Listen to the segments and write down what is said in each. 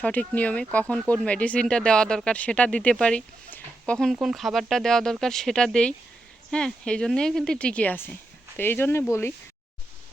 সঠিক নিয়মে কখন কোন মেডিসিনটা দেওয়া দরকার সেটা দিতে পারি, কখন কোন খাবারটা দেওয়া দরকার সেটা দেই হ্যাঁ এই জন্যেই কিন্তু টিকে আছে। তো এই জন্যে বলি।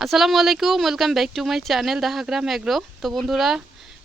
আসসালামু আলাইকুম welcome back to my channel Dahagram agro তো বন্ধুরা,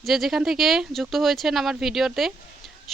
যে যেখান থেকে যুক্ত হয়েছেন আমার ভিডিওতে,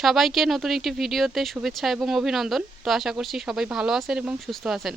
সবাইকে নতুন একটি ভিডিওতে শুভেচ্ছা এবং অভিনন্দন। তো আশা করছি সবাই ভালো আছেন এবং সুস্থ আছেন।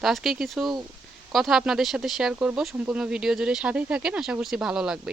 তো আজকে কিছু কথা আপনাদের সাথে শেয়ার করব। সম্পূর্ণ ভিডিও জুড়ে সাথেই থাকেন, আশা করছি ভালো লাগবে।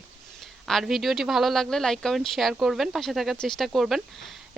আর ভিডিওটি ভালো লাগলে লাইক, কমেন্ট, শেয়ার করবেন, পাশে থাকার চেষ্টা করবেন।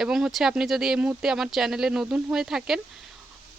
এবং হচ্ছে আপনি যদি এই মুহূর্তে আমার চ্যানেলে নতুন হয়ে থাকেন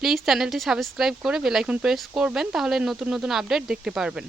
প্লিজ চ্যানেলটি সাবস্ক্রাইব করে বেলাইকন প্রেস করবেন, তাহলে নতুন নতুন আপডেট দেখতে পারবেন।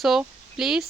So please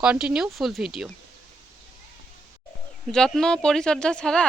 continue full video যত্ন, পরিচর্যা ছাড়া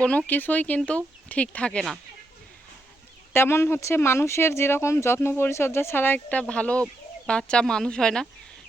কোনো কিছুই কিন্তু ঠিক থাকে না। তেমন হচ্ছে মানুষের যেরকম যত্ন, পরিচর্যা ছাড়া একটা ভালো বাচ্চা মানুষ হয় না।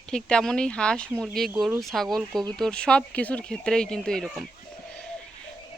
ঠিক তেমনই হাঁস, মুরগি, গরু, ছাগল, কবুতর সব কিছুর ক্ষেত্রেই কিন্তু এরকম।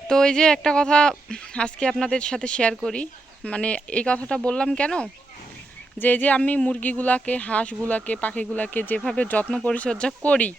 তো এই যে একটা কথা আজকে আপনাদের সাথে শেয়ার করি মানে এই কথাটা বললাম কেন? যে যে আমি মুরগিগুলাকে, হাঁসগুলাকে, পাখিগুলাকে যেভাবে যত্ন পরিচর্যা করি,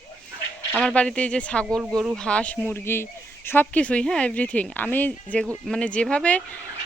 আমার বাড়িতে এই যে ছাগল, গরু, হাঁস, মুরগি সব কিছুই হ্যাঁ এভরিথিং আমি যে মানে যেভাবে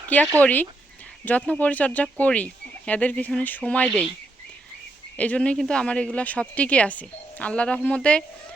কিয়া করি, যত্ন পরিচর্যা করি, এদের পিছনে সময় দেই। এই জন্যই কিন্তু আমার এগুলা সব টিকে আছে। আল্লাহ রহমতে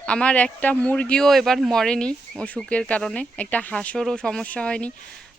আমার একটা মুরগিও এবার মরেনি অসুখের কারণে। একটা হাঁসেরও সমস্যা হয়নি,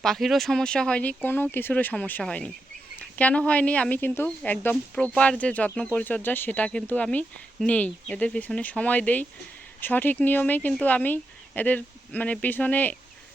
পাখিরও সমস্যা হয়নি, কোনো কিছুরও সমস্যা হয়নি। কেন হয়নি? আমি কিন্তু একদম প্রপার যে যত্ন পরিচর্যা সেটা কিন্তু আমি নেই। এদের পিছনে সময় দেই। সঠিক নিয়মে কিন্তু আমি এদের মানে পিছনে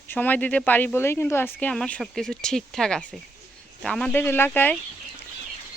সময় দিতে পারি বলেই কিন্তু আজকে আমার সব কিছু ঠিকঠাক আছে। তো আমাদের এলাকায়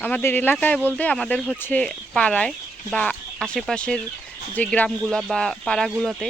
আমাদের এলাকায় বলতে আমাদের হচ্ছে পাড়ায় বা আশেপাশের যে গ্রামগুলো বা পাড়াগুলোতে,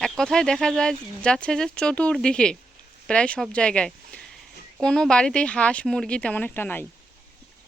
এক কথায় দেখা যায়, যাচ্ছে যে চতুর্দিকে প্রায় সব জায়গায় কোনো বাড়িতেই হাঁস, মুরগি তেমন একটা নাই।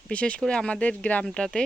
বিশেষ করে আমাদের গ্রামটাতে,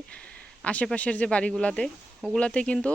আশেপাশের যে বাড়িগুলোতে, ওগুলাতে কিন্তু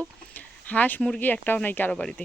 হাঁস, মুরগি একটাও নাই কারও বাড়িতে।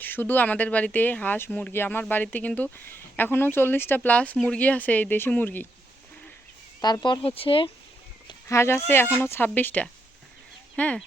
শুধু আমাদের বাড়িতে হাঁস, মুরগি, আমার বাড়িতে কিন্তু এখনও চল্লিশটা প্লাস মুরগি আছে, এই দেশি মুরগি। তারপর হচ্ছে হাঁস আছে এখনও ছাব্বিশটা। হ্যাঁ?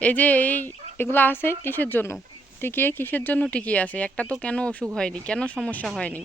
এই যে এই এগুলো আছে কিসের জন্য? টিকিয়ে কিসের জন্য টিকিয়ে আছে? একটা তো কেন অসুখ হয়নি? কেন সমস্যা হয়নি?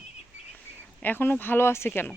এখনও ভালো আছে কেন?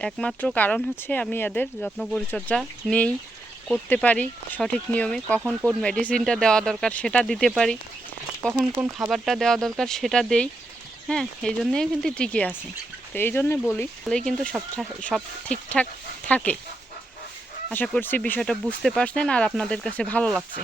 একমাত্র কারণ হচ্ছে আমি এদের যত্ন পরিচর্যা নেই করতে পারি সঠিক নিয়মে। কখন কোন মেডিসিনটা দেওয়া দরকার সেটা দিতে পারি। কখন কোন খাবারটা দেওয়া দরকার সেটা দেই। হ্যাঁ? এই জন্যেই কিন্তু টিকে আছে। তো এই জন্যে বলি, তাহলেই কিন্তু সব সব ঠিকঠাক থাকে। আশা করছি বিষয়টা বুঝতে পারছেন আর আপনাদের কাছে ভালো লাগছে।